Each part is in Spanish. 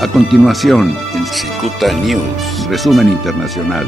A continuación, en Cicuta News. resumen internacional.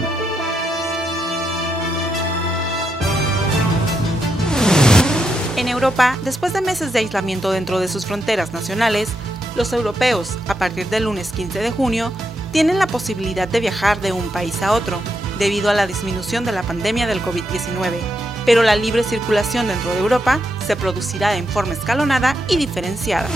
En Europa, después de meses de aislamiento dentro de sus fronteras nacionales, los europeos, a partir del lunes 15 de junio, tienen la posibilidad de viajar de un país a otro, debido a la disminución de la pandemia del COVID-19. Pero la libre circulación dentro de Europa se producirá en forma escalonada y diferenciada.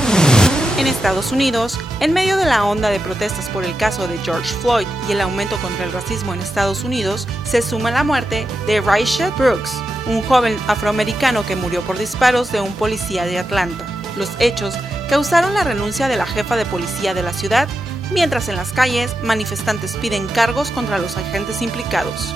En Estados Unidos, en medio de la onda de protestas por el caso de George Floyd y el aumento contra el racismo en Estados Unidos, se suma la muerte de Rayshad Brooks, un joven afroamericano que murió por disparos de un policía de Atlanta. Los hechos causaron la renuncia de la jefa de policía de la ciudad, mientras en las calles manifestantes piden cargos contra los agentes implicados.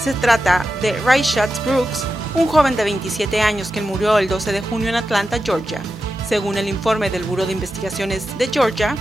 Se trata de Rayshad Brooks, un joven de 27 años que murió el 12 de junio en Atlanta, Georgia. Según el informe del Buró de Investigaciones de Georgia,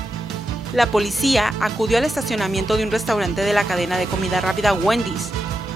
la policía acudió al estacionamiento de un restaurante de la cadena de comida rápida Wendy's,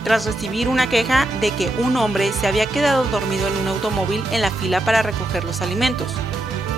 tras recibir una queja de que un hombre se había quedado dormido en un automóvil en la fila para recoger los alimentos,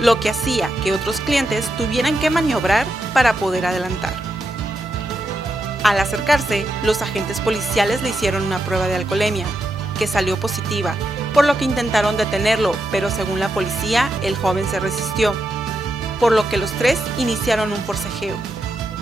lo que hacía que otros clientes tuvieran que maniobrar para poder adelantar. Al acercarse, los agentes policiales le hicieron una prueba de alcoholemia, que salió positiva, por lo que intentaron detenerlo, pero según la policía, el joven se resistió, por lo que los tres iniciaron un forcejeo.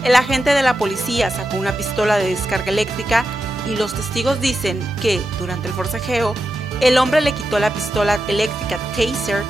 El agente de la policía sacó una pistola de descarga eléctrica y los testigos dicen que, durante el forcejeo, el hombre le quitó la pistola eléctrica Taser,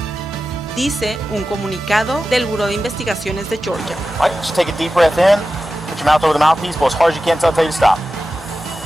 dice un comunicado del Buró de Investigaciones de Georgia.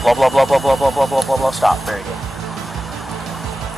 Blah, blah, blah, blah, blah, blah, blah, blah, blah, blah, stop. Very good.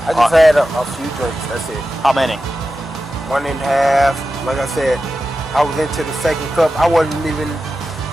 I just had a, a few drinks. That's it. How many? One and a half. Like I said, I was into the second cup. I wasn't even.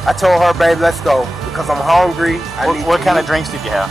I told her, babe, let's go because I'm hungry. I What, what kind of drinks did you have?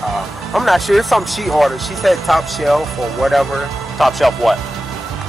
Uh, I'm not sure. It's something she ordered. She said top shelf or whatever. Top shelf what?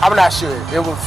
I'm not sure. It was,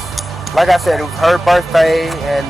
like I said, it was her birthday and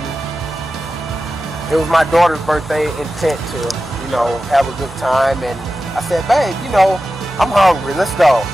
it was my daughter's birthday intent to, you know, have a good time. And I said, babe, you know, I'm hungry. Let's go.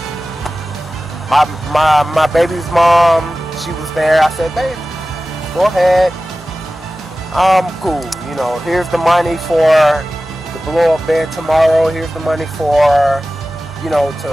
My my my baby's mom, she was there. I said, babe, go ahead. I'm cool. You know, here's the money for the blow up bed tomorrow. Here's the money for, you know, to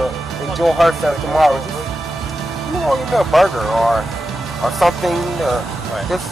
enjoy herself tomorrow. Just, you know, give me a burger or or something. Uh, Right. Just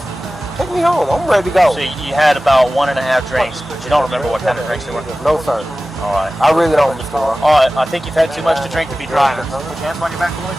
take me home. I'm ready to go. So you you had about one and a half drinks, but you don't remember what kind of drinks they were? No, sir. All right. I really don't. All right, I think you've had too much to drink to be driving. Put your hands on your back, boy.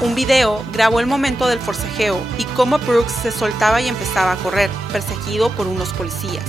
Un video grabó el momento del forcejeo y cómo Brooks se soltaba y empezaba a correr, perseguido por unos policías.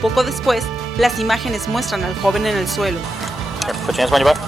Poco después, las imágenes muestran al joven en el suelo. Here, put your hands on your back.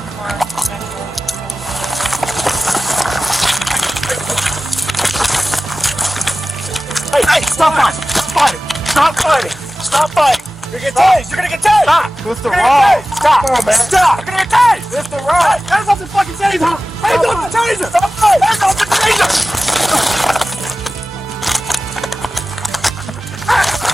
Hey, hey, stop fighting! Stop fighting! Stop fighting! Stop fighting! You're gonna get tased! You're gonna get tased! Stop! Mr. You're gonna Ross. get tased! Stop! Come on, man. Stop! You're gonna get tased! Mr. Ross. Hey, hands off the fucking taser! Hands off the taser! Stop! Hands off the taser!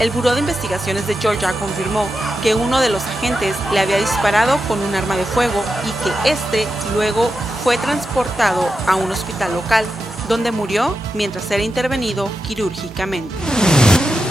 El Buró de Investigaciones de Georgia confirmó que uno de los agentes le había disparado con un arma de fuego y que este luego fue transportado a un hospital local, donde murió mientras era intervenido quirúrgicamente.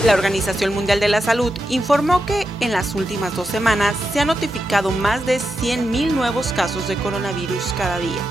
La Organización Mundial de la Salud informó que en las últimas dos semanas se han notificado más de 100.000 nuevos casos de coronavirus cada día.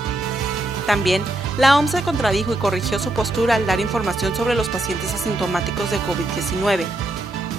También, la OMS se contradijo y corrigió su postura al dar información sobre los pacientes asintomáticos de COVID-19.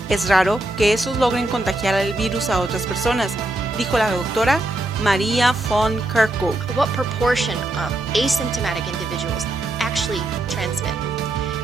Es raro que esos logren contagiar el virus a otras personas, dijo la doctora María von Kerkhove. what proportion of asymptomatic individuals actually transmit.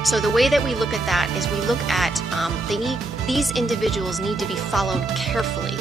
So the way that we look at that is we look at um, they need these individuals need to be followed carefully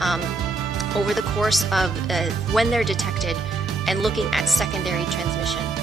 um, over the course of uh, when they're detected and looking at secondary transmission.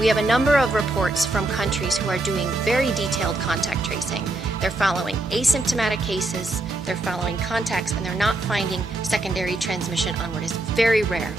We have a number of reports from countries who are doing very detailed contact tracing. They're following asymptomatic cases, they're following contacts, and they're not finding secondary transmission onward. It's very rare.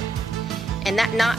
and that not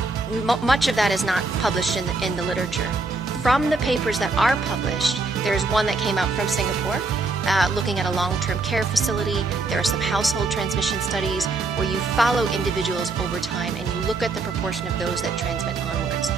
much of that is not published in the, in the literature. From the papers that are published, there's one that came out from Singapore. Uh, looking at a long term care facility. There are some household transmission studies where you follow individuals over time and you look at the proportion of those that transmit onwards.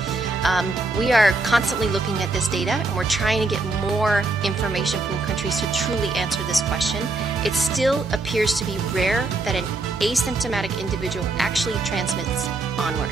Um, we are constantly looking at this data and we're trying to get more information from countries to truly answer this question. It still appears to be rare that an asymptomatic individual actually transmits onward.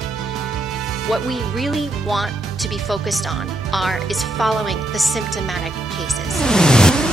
What we really want to be focused on are is following the symptomatic cases.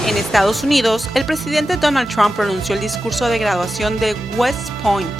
En Estados Unidos, el presidente Donald Trump pronunció el discurso de graduación de West Point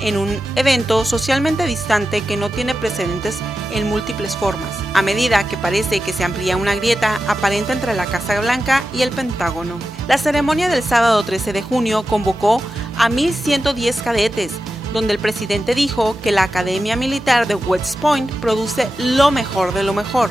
en un evento socialmente distante que no tiene precedentes en múltiples formas, a medida que parece que se amplía una grieta aparente entre la Casa Blanca y el Pentágono. La ceremonia del sábado 13 de junio convocó a 1.110 cadetes, donde el presidente dijo que la Academia Militar de West Point produce lo mejor de lo mejor,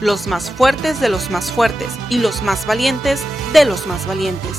los más fuertes de los más fuertes y los más valientes de los más valientes.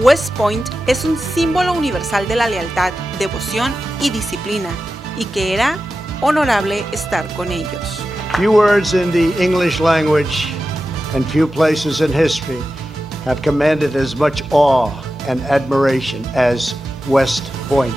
West Point es un símbolo universal de la lealtad, devoción y disciplina, y que era honorable estar con ellos. Few words in the English language and few places in history have commanded as much awe and admiration as West Point.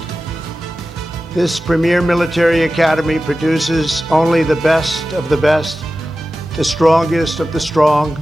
This premier military academy produces only the best of the best, the strongest of the strong,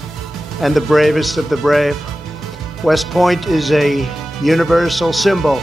and the bravest of the brave. West Point is a universal symbol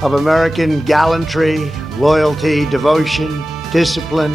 of American gallantry, loyalty, devotion, discipline,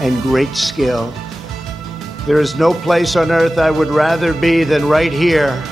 and great skill. There is no place on earth I would rather be than right here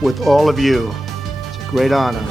with all of you. It's a great honor.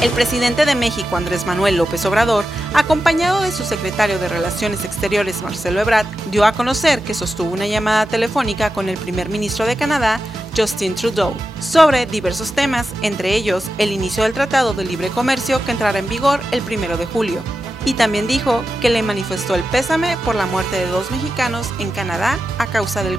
El presidente de México, Andrés Manuel López Obrador, acompañado de su secretario de Relaciones Exteriores, Marcelo Ebrard, dio a conocer que sostuvo una llamada telefónica con el primer ministro de Canadá, Justin Trudeau, sobre diversos temas, entre ellos el inicio del Tratado de Libre Comercio que entrará en vigor el primero de julio. Y también dijo que le manifestó el pésame por la muerte de dos mexicanos en Canadá a causa del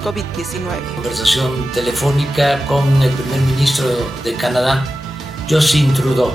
COVID-19. Conversación telefónica con el primer ministro de Canadá, Justin Trudeau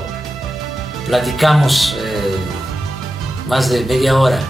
platicamos eh, más de media hora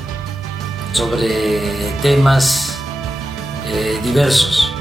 sobre temas eh, diversos.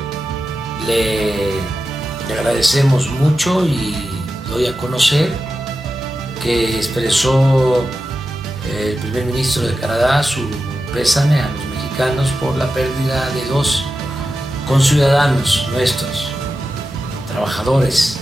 Le, agradecemos mucho y doy a conocer que expresó eh, el primer ministro de Canadá su pésame a los mexicanos por la pérdida de dos conciudadanos nuestros, trabajadores.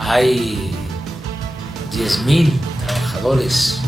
Hay 10.000 trabajadores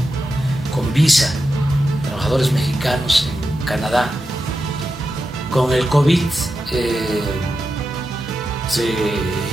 con visa, trabajadores mexicanos en Canadá. Con el COVID eh, se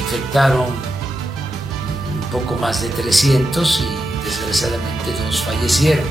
infectaron un poco más de 300 y desgraciadamente dos fallecieron.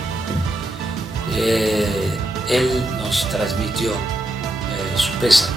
Eh, él nos transmitió eh, su pésame.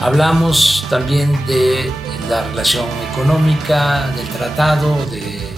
Hablamos también de la relación económica, del tratado, de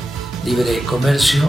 libre comercio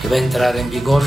que va a entrar en vigor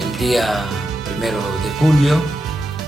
el día primero de julio.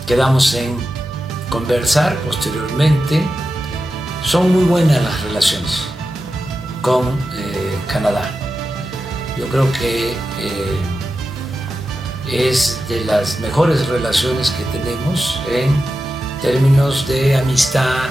Quedamos en conversar posteriormente. Son muy buenas las relaciones con eh, Canadá. Yo creo que eh, es de las mejores relaciones que tenemos en términos de amistad,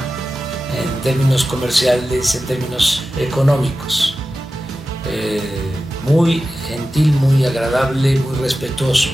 en términos comerciales, en términos económicos. Eh, muy gentil, muy agradable, muy respetuoso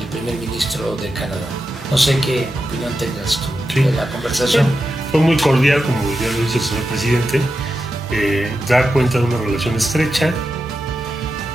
el primer ministro de Canadá. No sé qué opinión tengas tú Sí. de la conversación. Fue muy cordial, como ya lo dice el señor presidente, eh, da cuenta de una relación estrecha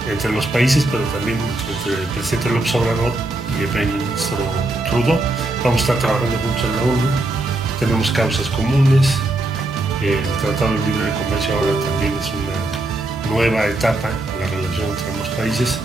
entre los países, pero también entre el presidente López Obrador y el primer ministro Trudeau. Vamos a estar trabajando juntos en la ONU, tenemos causas comunes, eh, el Tratado de Libre Comercio ahora también es una nueva etapa en la relación entre ambos países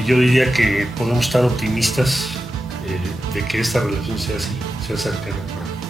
y yo diría que podemos estar optimistas eh, de que esta relación sea así, sea cercana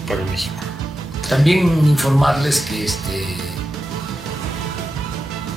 para México. También informarles que este,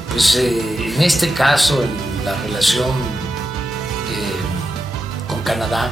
pues eh, en este caso, en la relación eh, con Canadá,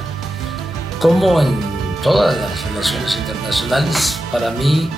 como en todas las relaciones internacionales, para mí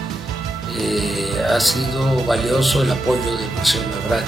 eh, ha sido valioso el apoyo de Marcelo Ebrard,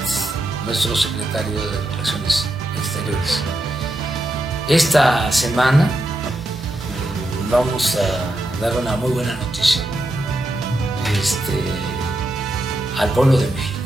nuestro secretario de Relaciones Exteriores. Esta semana vamos a dar una muy buena noticia este, al pueblo de México.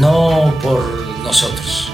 No por nosotros,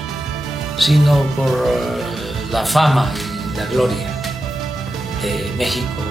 sino por eh, la fama y la gloria de México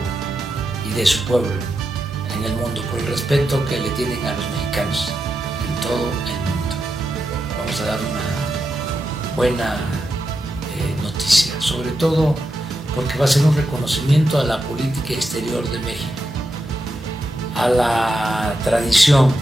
y de su pueblo en el mundo, por el respeto que le tienen a los mexicanos en todo el mundo. Vamos a dar una buena eh, noticia, sobre todo porque va a ser un reconocimiento a la política exterior de México, a la tradición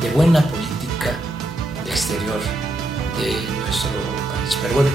de buena política exterior de nuestro país. Pero bueno,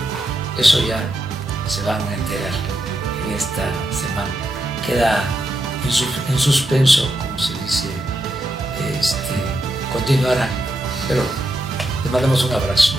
eso ya se van a enterar en esta semana. Queda en, suspenso, como se dice, este, continuará. Pero les mandamos un abrazo.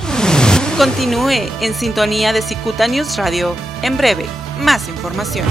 Continúe en sintonía de Cicuta News Radio. En breve, más información.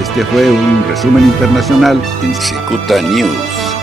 Este fue un resumen internacional en Cicuta News.